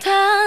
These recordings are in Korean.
time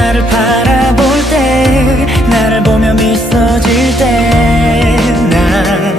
나를 바라볼 때 나를 보며 미소질 때 난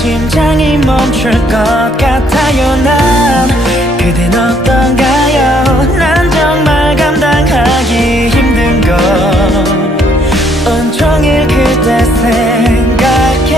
심장이 멈출 것 같아요. 난 그댄 어떤가요? 난 정말 감당하기 힘든 걸 온종일 그대 생각해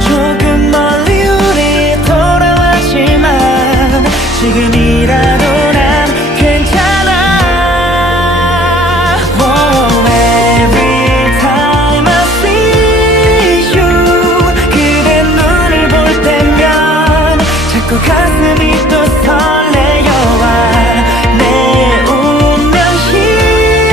조금 멀리 우리 돌아왔지만 지금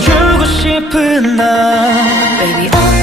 지켜주고 싶은 나. Baby